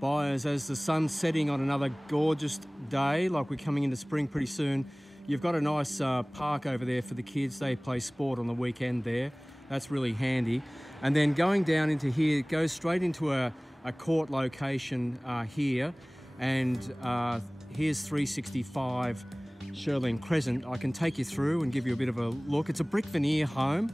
Buyers, as the sun's setting on another gorgeous day, like we're coming into spring pretty soon, you've got a nice uh, park over there for the kids. They play sport on the weekend there. That's really handy. And then going down into here, it goes straight into a, a court location uh, here. And uh, here's 365 Shirleen Crescent. I can take you through and give you a bit of a look. It's a brick veneer home.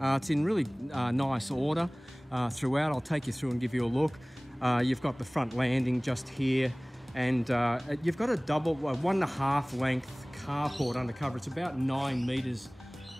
Uh, it's in really uh, nice order uh, throughout. I'll take you through and give you a look. Uh, you've got the front landing just here and uh, you've got a double, one and a half length carport undercover. It's about nine meters.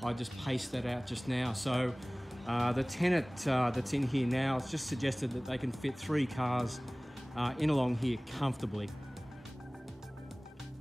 I just paced that out just now. So uh, the tenant uh, that's in here now has just suggested that they can fit three cars uh, in along here comfortably.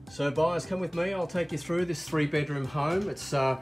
So buyers, come with me. I'll take you through this three bedroom home. It's, uh,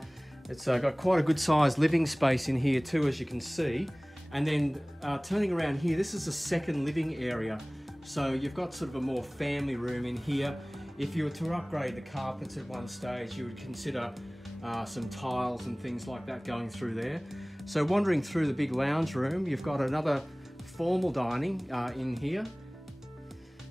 it's got quite a good sized living space in here too, as you can see. And then uh, turning around here, this is a second living area. So you've got sort of a more family room in here. If you were to upgrade the carpets at one stage, you would consider uh, some tiles and things like that going through there. So wandering through the big lounge room, you've got another formal dining uh, in here.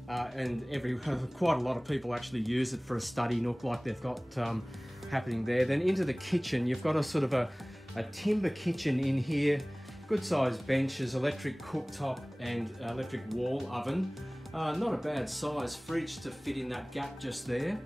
Uh, and every quite a lot of people actually use it for a study nook like they've got um, happening there. Then into the kitchen, you've got a sort of a, a timber kitchen in here Good sized benches, electric cooktop and electric wall oven. Uh, not a bad size fridge to fit in that gap just there.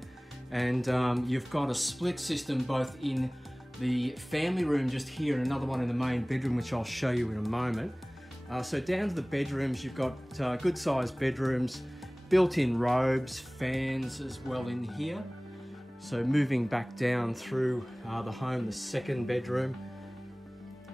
And um, you've got a split system both in the family room just here and another one in the main bedroom, which I'll show you in a moment. Uh, so down to the bedrooms, you've got uh, good sized bedrooms, built-in robes, fans as well in here. So moving back down through uh, the home, the second bedroom,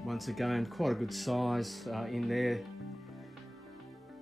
once again, quite a good size uh, in there.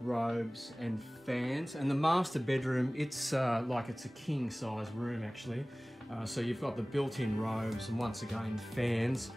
Robes and fans. And the master bedroom, it's uh, like it's a king size room actually. Uh, so you've got the built-in robes and once again fans.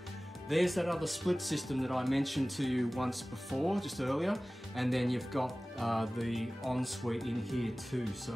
There's that other split system that I mentioned to you once before, just earlier. And then you've got uh, the ensuite in here too. So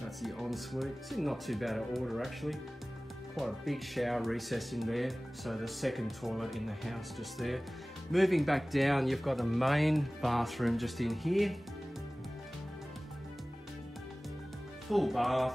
that's the ensuite. It's not too bad an order actually quite a big shower recess in there. So the second toilet in the house just there. Moving back down, you've got a main bathroom just in here. Full bath,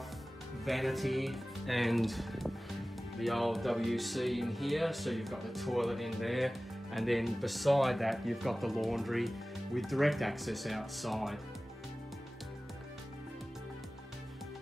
vanity, and the old WC in here. So you've got the toilet in there. And then beside that, you've got the laundry with direct access outside.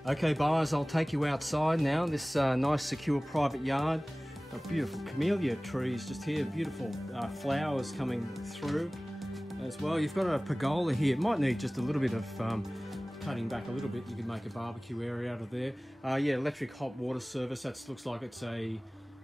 Okay buyers, I'll take you outside now. This uh, nice secure private yard. Got beautiful camellia trees just here, beautiful uh, flowers coming through as well. You've got a pergola here. It might need just a little bit of um, cutting back a little bit. You can make a barbecue area out of there. Uh, yeah, electric hot water service. That looks like it's a,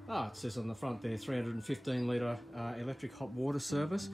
ah, it says on the front there, 315 litre uh, electric hot water service.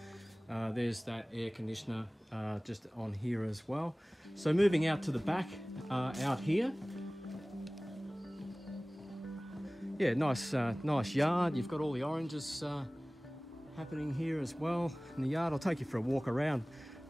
Uh, there's that air conditioner uh, just on here as well. So moving out to the back, uh, out here. Yeah, nice, uh, nice yard. You've got all the oranges uh, happening here as well in the yard. I'll take you for a walk around.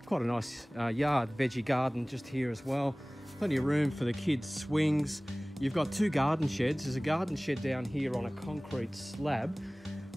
Quite a nice uh, yard, veggie garden just here as well. Plenty of room for the kids' swings. You've got two garden sheds. There's a garden shed down here on a concrete slab.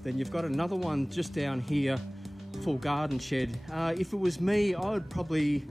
Then you've got another one just down here full garden shed. Uh, if it was me, I would probably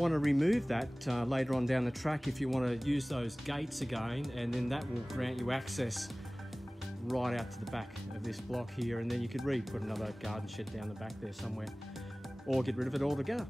want to remove that uh, later on down the track if you want to use those gates again and then that will grant you access right out to the back of this block here and then you could re put another garden shed down the back there somewhere or get rid of it altogether.